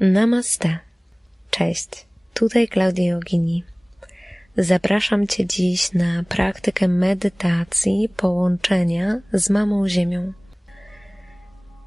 Namaste. Cześć. Tutaj Klaudia Jogini. Zapraszam Cię dziś na praktykę medytacji połączenia z Mamą Ziemią.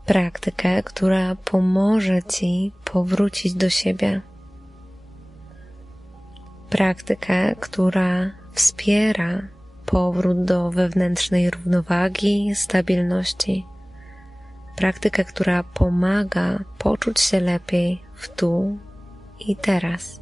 Praktykę, która pomoże Ci powrócić do siebie. Praktykę, która wspiera powrót do wewnętrznej równowagi, stabilności praktykę, która pomaga poczuć się lepiej w tu i teraz.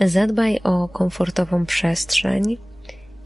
Zadbaj o komfortową przestrzeń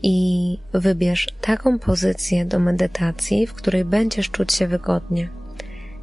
i wybierz taką pozycję do medytacji, w której będziesz czuć się wygodnie.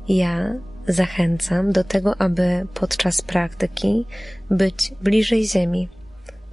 Ja zachęcam do tego, aby podczas praktyki być bliżej ziemi.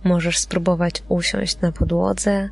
Możesz spróbować usiąść na podłodze,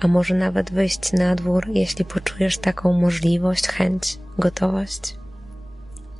a może nawet wyjść na dwór, jeśli poczujesz taką możliwość, chęć, gotowość.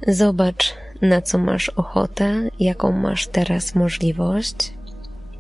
Zobacz, na co masz ochotę, jaką masz teraz możliwość,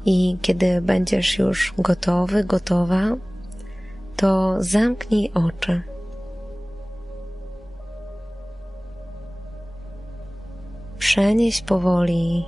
i kiedy będziesz już gotowy, gotowa, to zamknij oczy. Przenieś powoli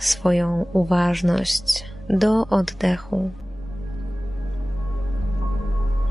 swoją uważność do oddechu.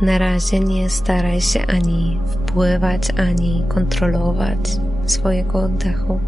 Na razie nie staraj się ani wpływać, ani kontrolować swojego oddechu.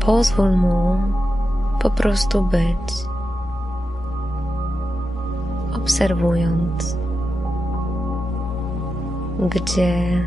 Pozwól mu po prostu być, obserwując, gdzie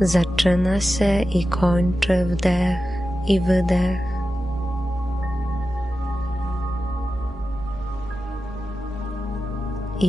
zaczyna się i kończy wdech i wydech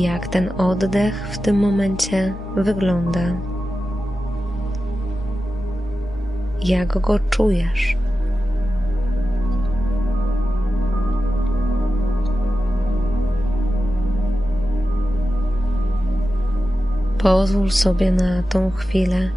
jak ten oddech w tym momencie wygląda. Jak go czujesz? Pozwól sobie na tą chwilę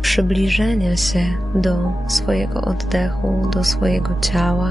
przybliżenia się do swojego oddechu, do swojego ciała.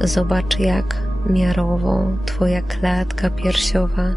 Zobacz, jak miarowo Twoja klatka piersiowa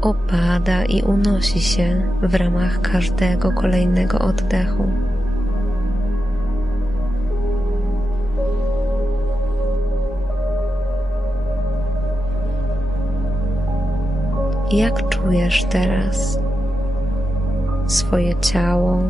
opada i unosi się w ramach każdego kolejnego oddechu. Jak czujesz teraz swoje ciało?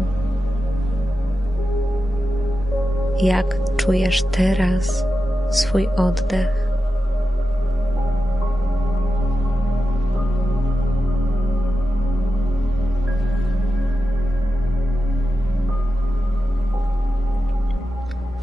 Jak czujesz teraz swój oddech?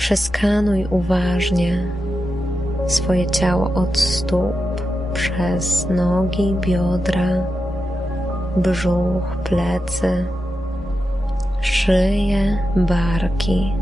Przeskanuj uważnie swoje ciało od stóp przez nogi, biodra, brzuch, plecy, szyję, barki,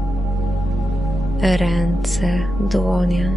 ręce, dłonie,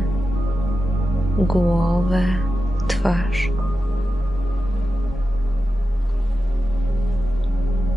głowę, twarz.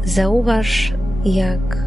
Zauważ, jak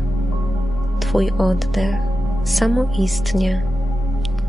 Twój oddech samoistnie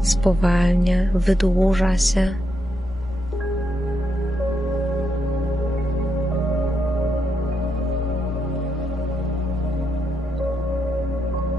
spowalnia, wydłuża się.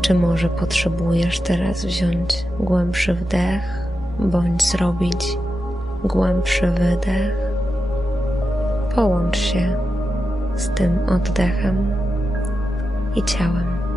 Czy może potrzebujesz teraz wziąć głębszy wdech, bądź zrobić głębszy wydech? Połącz się z tym oddechem i ciałem.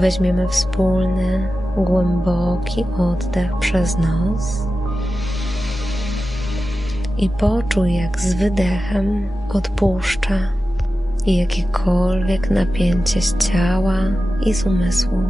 Weźmiemy wspólny, głęboki oddech przez nos i poczuj, jak z wydechem odpuszcza jakiekolwiek napięcie z ciała i z umysłu.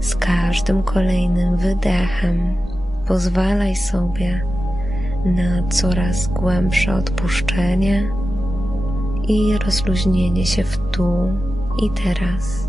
Z każdym kolejnym wydechem pozwalaj sobie na coraz głębsze odpuszczenie i rozluźnienie się w tu i teraz.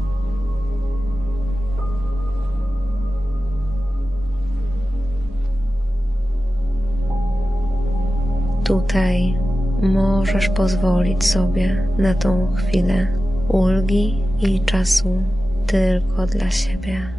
Tutaj możesz pozwolić sobie na tą chwilę ulgi i czasu tylko dla siebie.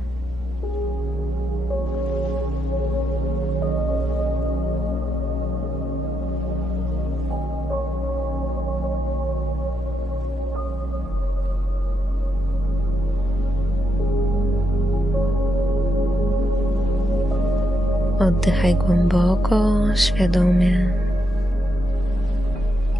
Oddychaj głęboko, świadomie.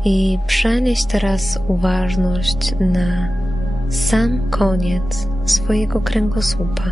I przenieś teraz uważność na sam koniec swojego kręgosłupa.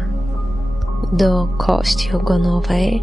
Do kości ogonowej,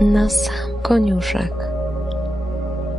na sam koniuszek.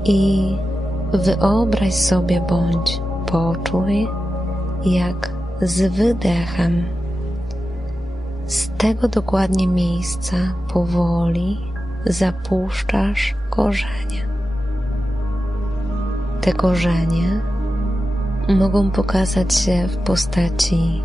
I wyobraź sobie bądź poczuj, jak z wydechem z tego dokładnie miejsca powoli zapuszczasz korzenie. Te korzenie mogą pokazać się w postaci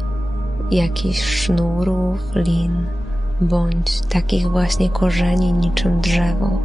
jakichś sznurów, lin, bądź takich właśnie korzeni niczym drzewo.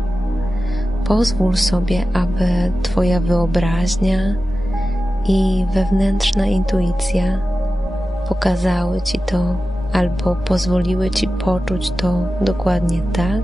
Pozwól sobie, aby Twoja wyobraźnia i wewnętrzna intuicja pokazały Ci to albo pozwoliły Ci poczuć to dokładnie tak,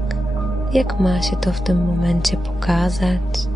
jak ma się to w tym momencie pokazać,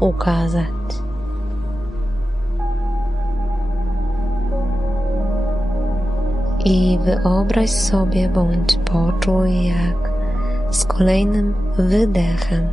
ukazać. I wyobraź sobie bądź poczuj, jak z kolejnym wydechem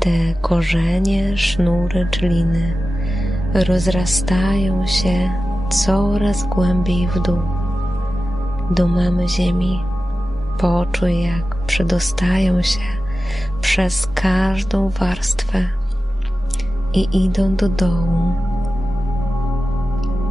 te korzenie, sznury czy liny rozrastają się coraz głębiej w dół do mamy Ziemi. Poczuj, jak przedostają się przez każdą warstwę i idą do dołu.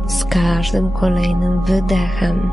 Z każdym kolejnym wydechem,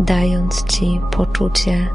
dając Ci poczucie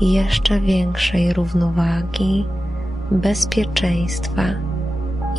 jeszcze większej równowagi, bezpieczeństwa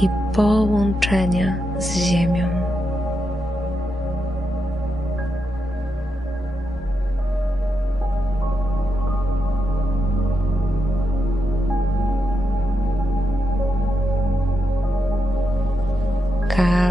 i połączenia z Ziemią.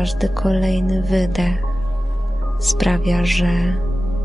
Każdy kolejny wydech sprawia, że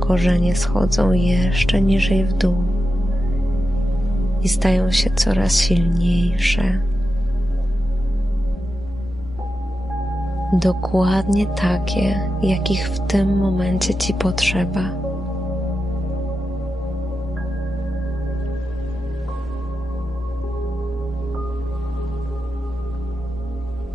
korzenie schodzą jeszcze niżej w dół i stają się coraz silniejsze. Dokładnie takie, jakich w tym momencie Ci potrzeba.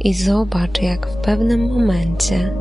I zobacz, jak w pewnym momencie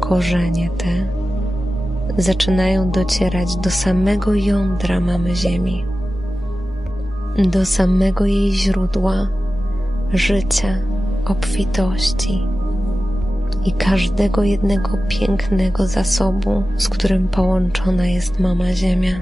korzenie te zaczynają docierać do samego jądra mamy Ziemi, do samego jej źródła życia, obfitości i każdego jednego pięknego zasobu, z którym połączona jest Mama Ziemia.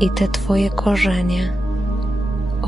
I te Twoje korzenie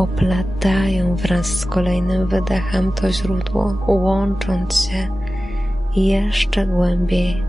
oplatają wraz z kolejnym wydechem to źródło, łącząc się jeszcze głębiej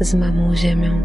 z mamą Ziemią.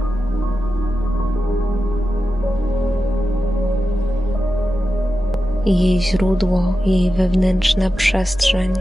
Jej źródło, jej wewnętrzna przestrzeń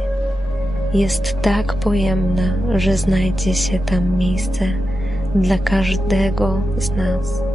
jest tak pojemna, że znajdzie się tam miejsce dla każdego z nas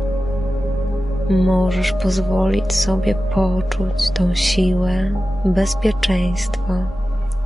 możesz pozwolić sobie poczuć tą siłę, bezpieczeństwo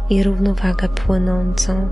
i równowagę płynącą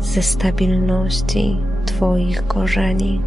ze stabilności Twoich korzeni.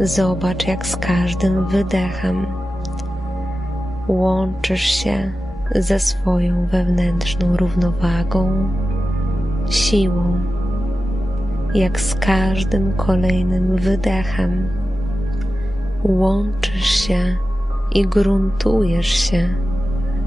Zobacz, jak z każdym wydechem łączysz się ze swoją wewnętrzną równowagą, siłą, jak z każdym kolejnym wydechem łączysz się i gruntujesz się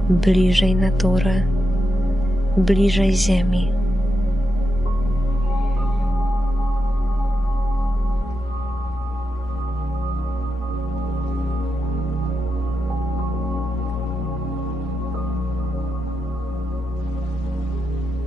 bliżej natury, bliżej Ziemi.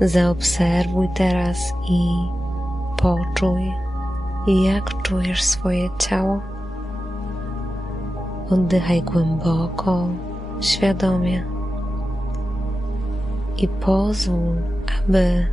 Zaobserwuj teraz i Poczuj, jak czujesz swoje ciało. Oddychaj głęboko, świadomie i pozwól, aby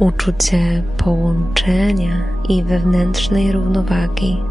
uczucie połączenia i wewnętrznej równowagi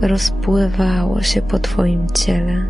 rozpływało się po Twoim ciele,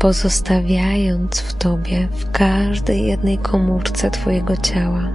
pozostawiając w Tobie, w każdej jednej komórce Twojego ciała,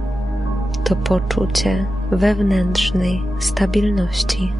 to poczucie wewnętrznej stabilności,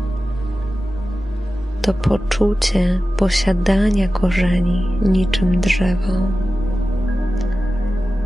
to poczucie posiadania korzeni niczym drzewo,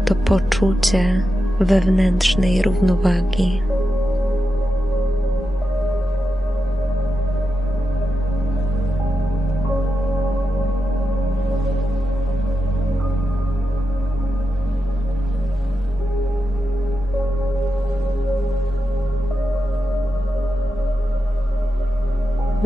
to poczucie wewnętrznej równowagi.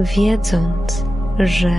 Wiedząc, że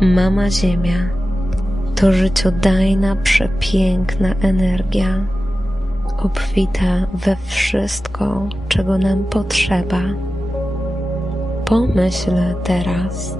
Mama Ziemia to życiodajna, przepiękna energia, obfita we wszystko, czego nam potrzeba. Pomyśl teraz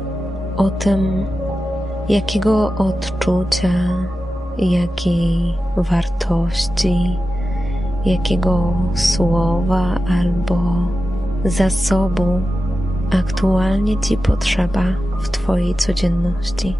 o tym, jakiego odczucia, jakiej wartości, jakiego słowa albo zasobu aktualnie Ci potrzeba w Twojej codzienności.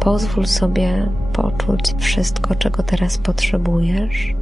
Pozwól sobie poczuć wszystko, czego teraz potrzebujesz,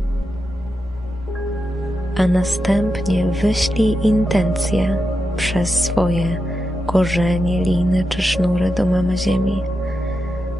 a następnie wyślij intencje przez swoje korzenie, liny czy sznury do Mamy Ziemi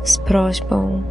z prośbą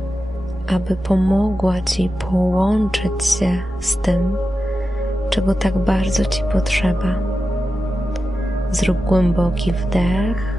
aby pomogła Ci połączyć się z tym, czego tak bardzo Ci potrzeba. Zrób głęboki wdech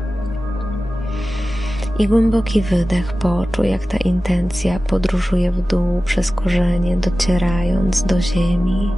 i głęboki wydech. Poczuj, jak ta intencja podróżuje w dół przez korzenie, docierając do ziemi,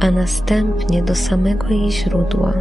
a następnie do samego jej źródła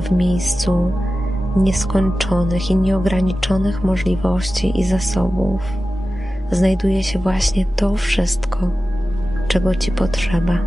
w miejscu nieskończonych i nieograniczonych możliwości i zasobów, znajduje się właśnie to wszystko, czego Ci potrzeba.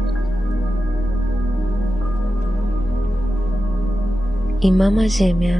I Mama Ziemia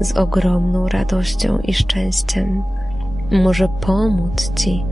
z ogromną radością i szczęściem może pomóc Ci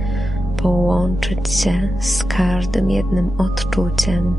połączyć się z każdym jednym odczuciem,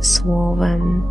słowem,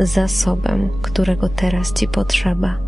zasobem, którego teraz Ci potrzeba.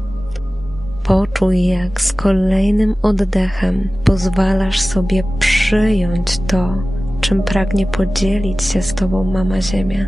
Poczuj, jak z kolejnym oddechem pozwalasz sobie przyjąć to, czym pragnie podzielić się z Tobą Mama Ziemia.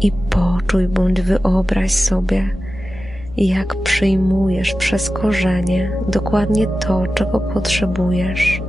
I poczuj bądź wyobraź sobie, jak przyjmujesz przez korzenie dokładnie to, czego potrzebujesz.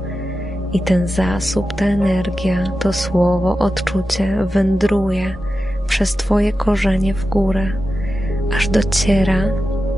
I ten zasób, ta energia, to słowo, odczucie wędruje przez Twoje korzenie w górę, aż dociera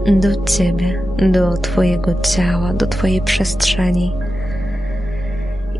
do Ciebie, do Twojego ciała, do Twojej przestrzeni.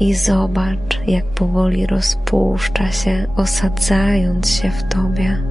I zobacz, jak powoli rozpuszcza się, osadzając się w Tobie,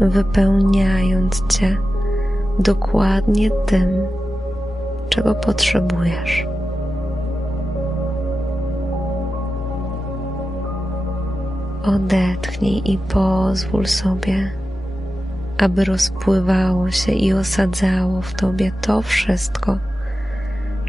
wypełniając Cię dokładnie tym, czego potrzebujesz. Odetchnij i pozwól sobie, aby rozpływało się i osadzało w tobie to wszystko,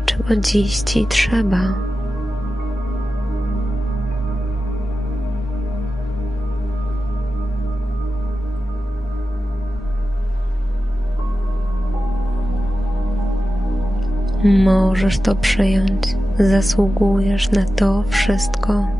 czego dziś ci trzeba. Możesz to przyjąć, zasługujesz na to wszystko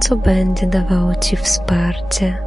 co będzie dawało Ci wsparcie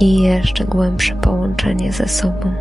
i jeszcze głębsze połączenie ze sobą.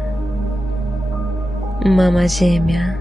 Mama Ziemia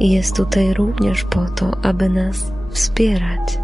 jest tutaj również po to, aby nas wspierać.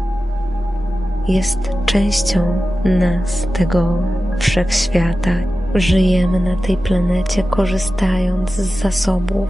Jest częścią nas, tego wszechświata. Żyjemy na tej planecie, korzystając z zasobów,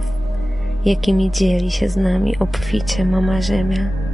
jakimi dzieli się z nami obficie Mama Ziemia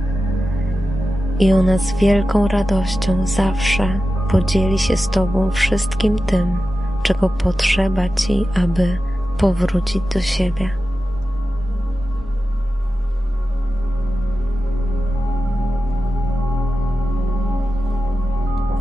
i ona z wielką radością zawsze podzieli się z Tobą wszystkim tym, czego potrzeba Ci, aby powrócić do siebie.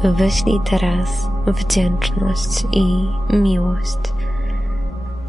Wyślij teraz wdzięczność i miłość,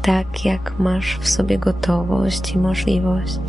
tak jak masz w sobie gotowość i możliwość.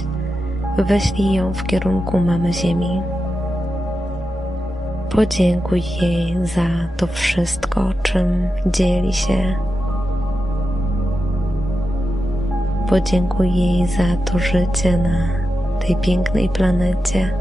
Wyślij ją w kierunku Mamy Ziemi. Podziękuj jej za to wszystko, czym dzieli się. Podziękuj jej za to życie na tej pięknej planecie.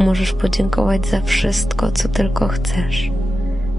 Możesz podziękować za wszystko, co tylko chcesz,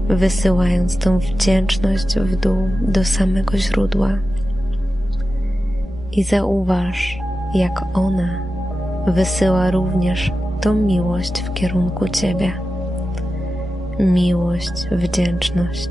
wysyłając tą wdzięczność w dół do samego źródła. I zauważ, jak ona wysyła również tą miłość w kierunku Ciebie. Miłość, wdzięczność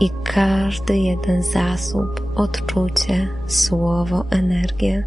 i każdy jeden zasób, odczucie, słowo, energię,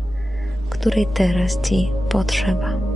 której teraz Ci potrzeba.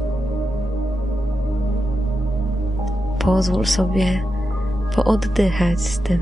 pozwól sobie pooddychać z tym,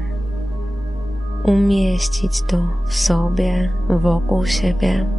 umieścić to w sobie, wokół siebie,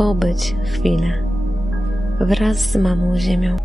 pobyć chwilę wraz z mamą Ziemią.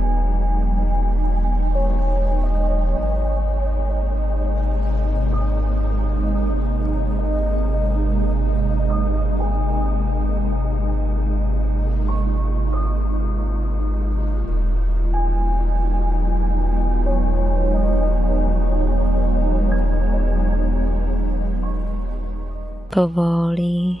Powoli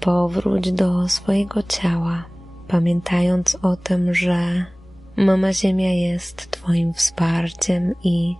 powróć do swojego ciała, pamiętając o tym, że Mama Ziemia jest Twoim wsparciem i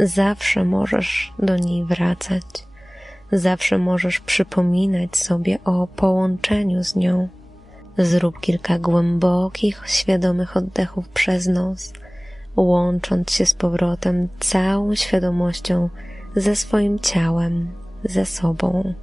zawsze możesz do niej wracać. Zawsze możesz przypominać sobie o połączeniu z nią. Zrób kilka głębokich, świadomych oddechów przez nos, łącząc się z powrotem całą świadomością ze swoim ciałem, ze sobą.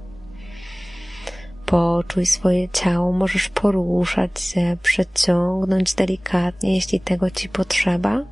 Poczuj swoje ciało, możesz poruszać się, przeciągnąć delikatnie, jeśli tego ci potrzeba.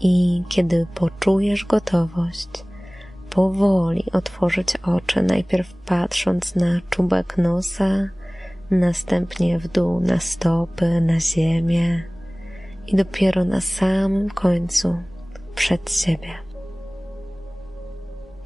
I kiedy poczujesz gotowość, powoli otworzyć oczy, najpierw patrząc na czubek nosa, następnie w dół na stopy, na ziemię i dopiero na samym końcu przed siebie.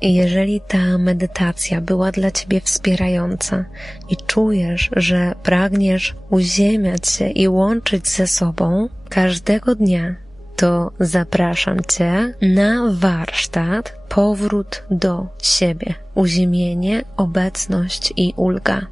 Jeżeli ta medytacja była dla Ciebie wspierająca i czujesz, że pragniesz uziemiać się i łączyć ze sobą każdego dnia, to zapraszam Cię na warsztat Powrót do siebie, uziemienie, obecność i ulga.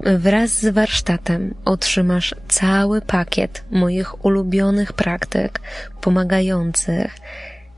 Wraz z warsztatem otrzymasz cały pakiet moich ulubionych praktyk pomagających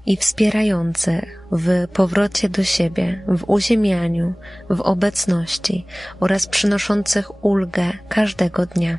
i wspierających w powrocie do siebie, w uziemianiu, w obecności oraz przynoszących ulgę każdego dnia.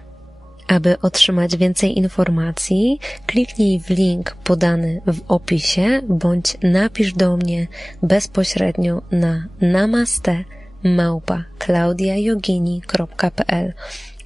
Aby otrzymać więcej informacji, kliknij w link podany w opisie bądź napisz do mnie bezpośrednio na namaste małpa klaudiajogini.pl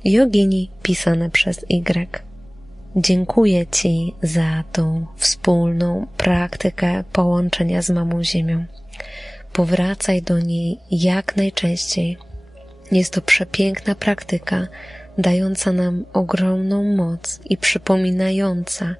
Jogini pisane przez Y. Dziękuję Ci za tą wspólną praktykę połączenia z Mamą Ziemią. Powracaj do niej jak najczęściej. Jest to przepiękna praktyka, dająca nam ogromną moc i przypominająca,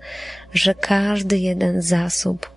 że każdy jeden zasób,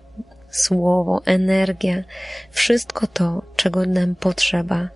słowo, energia, wszystko to, czego nam potrzeba,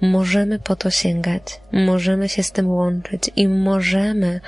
możemy po to sięgać, możemy się z tym łączyć i możemy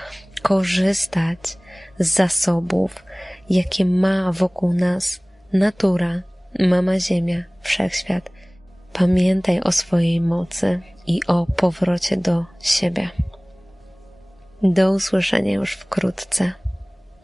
korzystać z zasobów, jakie ma wokół nas natura, Mama Ziemia, Wszechświat. Pamiętaj o swojej mocy i o powrocie do siebie. Do usłyszenia już wkrótce.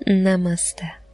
Namaste.